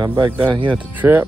I'm back down here at the trap.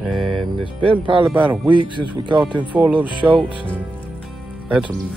And it's been probably about a week since we caught them four little shoats and had some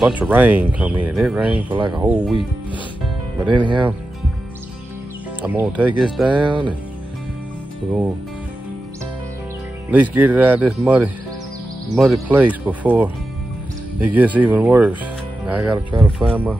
bunch of rain come in. It rained for like a whole week. But anyhow, I'm gonna take this down and we're gonna at least get it out of this muddy, muddy place before it gets even worse. Now I gotta try to find my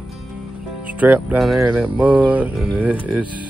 strap down there in that mud and it, it's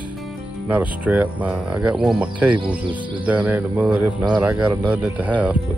not a strap. My I got one of my cables is, is, down there in the mud. If not, I got another at the house. But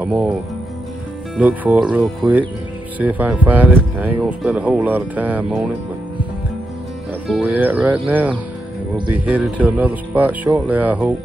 I'm gonna look for it real quick and see if I can find it. I ain't gonna spend a whole lot of time on it, but that's where we at right now. And we'll be headed to another spot shortly, I hope.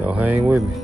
Y'all hang with me.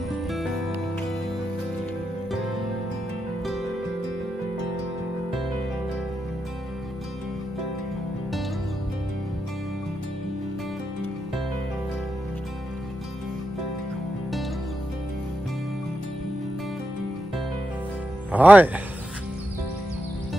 Right,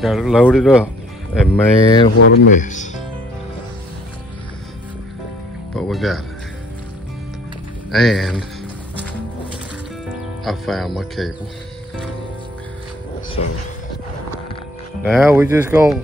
got it loaded up, and man, what a mess. But we got it. And I found my cable. So now we just gonna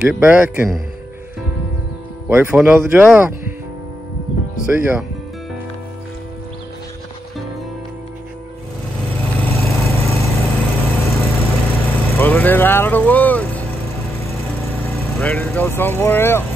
get back and wait for another job. See y'all. Pulling it out of the woods. Ready to go somewhere else.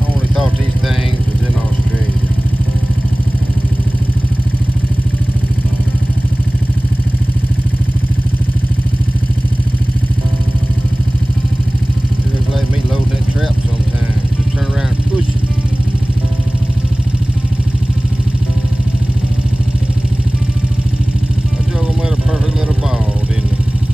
I only thought these things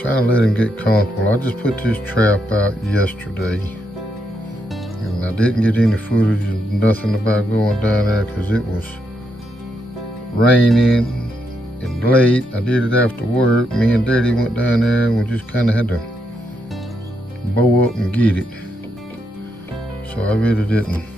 Trying to let him get comfortable. I just put this trap out yesterday. And I didn't get any footage of nothing about going down there because it was raining and late. I did it after work. Me and Daddy went down there and we just kind of had to bow up and get it. So I really didn't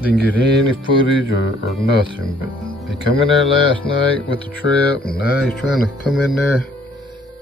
didn't get any footage or, or nothing, but he come in there last night with the trap, and now he's trying to come in there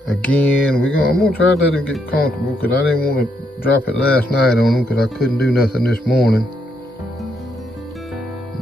again. We gonna, I'm gonna try to let him get comfortable, because I didn't want to drop it last night on him, because I couldn't do nothing this morning.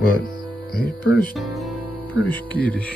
But he's pretty, pretty skittish.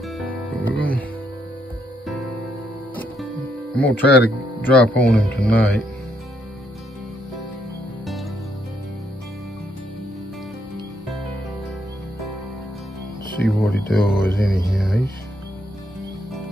But we're gonna, I'm gonna try to drop on him tonight. See what he does anyhow. He's,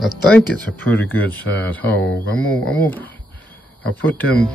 I think it's a pretty good size hog. I'm gonna, I'm gonna, I put them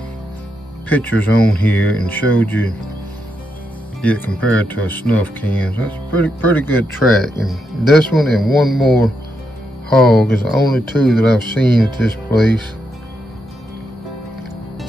pictures on here and showed you it compared to a snuff can. So that's pretty, pretty good track. And this one and one more hog is the only two that I've seen at this place.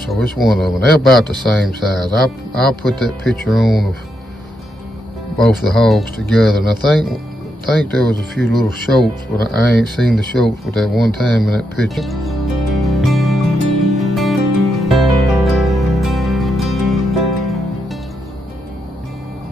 So it's one of them. They're about the same size. I I put that picture on of both the hogs together, and I think think there was a few little shoats, but I ain't seen the shoats with that one time in that picture.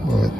But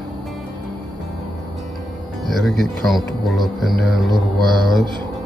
yeah, to get comfortable up in there in a little while.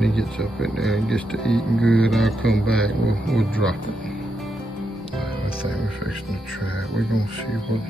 When he gets up in there and gets to eating good, I'll come back. We'll, we'll drop it. I think we're fixing the trap. We're gonna see what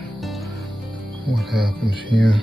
what happens here.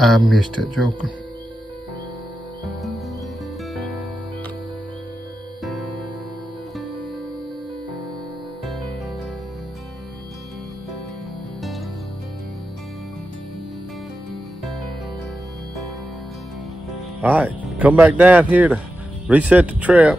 I missed that joker. All right, come back down here to reset the trap.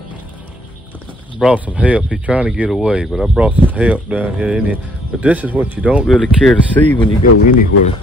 Brought some help. He's trying to get away, but I brought some help down here here. But this is what you don't really care to see when you go anywhere.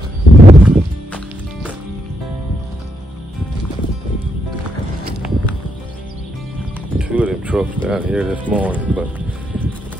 Trucks here this morning, but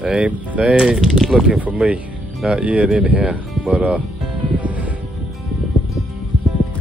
they ain't, they ain't looking for me. Not yet anyhow, but uh,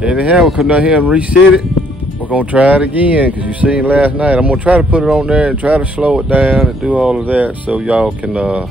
anyhow, we'll come down here and reset it we're gonna try it again because you seen last night. I'm gonna try to put it on there and try to slow it down and do all of that so y'all can uh,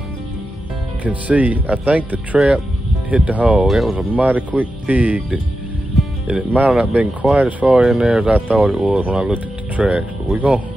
can see. I think the trap hit the hog. That was a mighty quick pig that, and it might not have been quite as far in there as I thought it was when I looked at the tracks. But we're gonna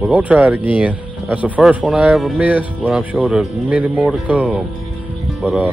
we're gonna try it again. That's the first one I ever missed, but I'm sure there's many more to come. But uh,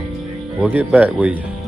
we'll get back with you.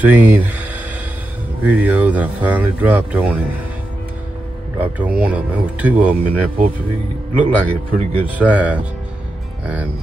Seen the video that I finally dropped on him. Dropped on one of them. There was two of them in there. It looked like it's pretty good size. And,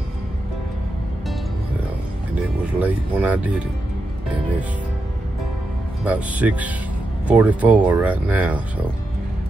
you know, and it was late when I did it. And it's about 6.44 right now. So,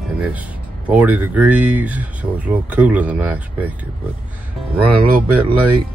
and it's 40 degrees. So it's a little cooler than I expected. But I'm running a little bit late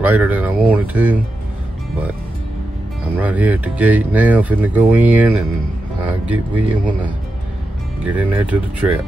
later than I wanted to, but I'm right here at the gate now, finna go in, and I'll get with you when I get in there to the trap.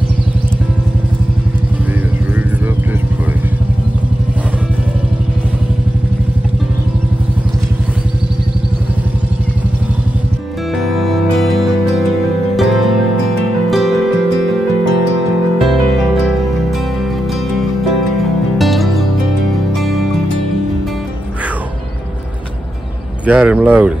Got him loaded.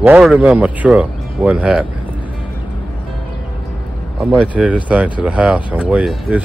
Watered him on my truck, wasn't happening. I might take this thing to the house and weigh it. It's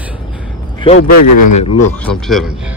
so bigger than it looks, I'm telling you.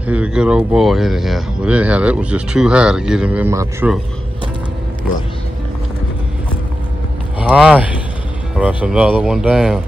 He's a good old boy anyhow. But anyhow, that was just too high to get him in my truck. But, all right. That's another one down.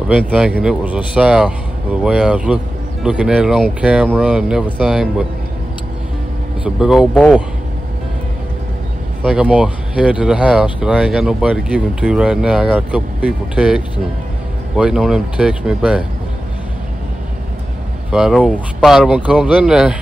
I've been thinking it was a sow the way I was look, looking at it on camera and everything, but it's a big old boy. I think I'm gonna head to the house because I ain't got nobody to give him to right now. I got a couple people text and waiting on them to text me back. If that old spider one comes in there,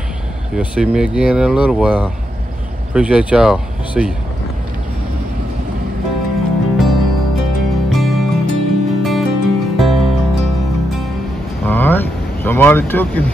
you'll see me again in a little while. Appreciate y'all. See you. Somebody took him.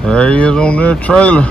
There he is on their trailer.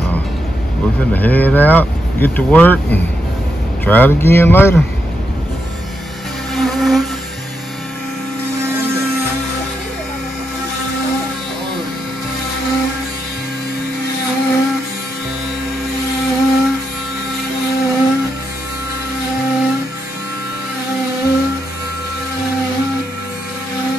Uh, we're gonna head out, get to work, and try it again later.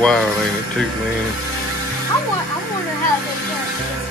Wild, ain't it, too, man? I want. I wonder how they got this.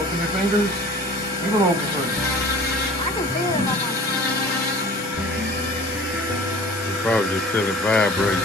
Open your fingers. You gonna open first. I can feel it on my. You probably just feel it vibrate.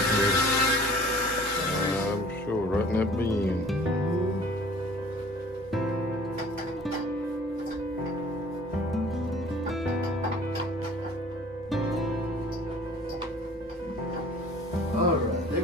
but I'm sure, right in that beam.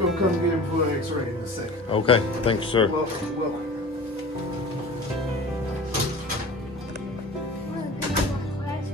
Right, gonna come get him for an X-ray in a second. Okay, thanks, sir. Welcome, welcome. One of the people in class.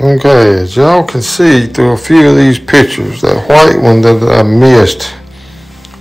Okay, as y'all can see through a few of these pictures, that white one that I missed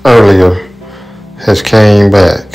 earlier has came back.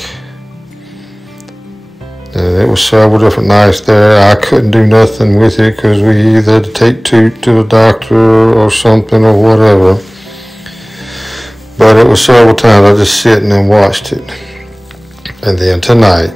And it was several different nights there. I couldn't do nothing with it because we either had to take Toot to the doctor or something or whatever. But it was several times I just sitting and watched it. And then tonight,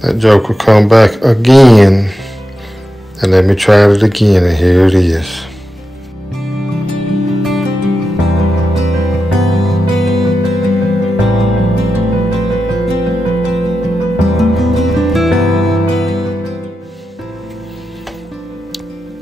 that joker come back again. And let me try it again, and here it is.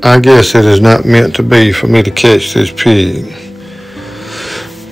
I guess it is not meant to be for me to catch this pig.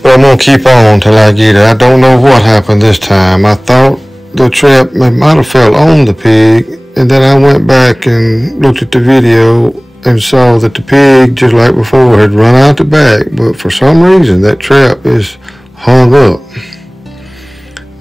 But I'm gonna keep on till I get it. I don't know what happened this time. I thought the trap might have fell on the pig, and then I went back and looked at the video and saw that the pig, just like before, had run out the back. But for some reason, that trap is hung up.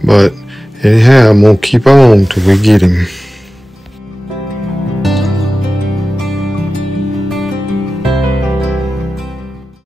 But anyhow, I'm gonna keep on till we get him.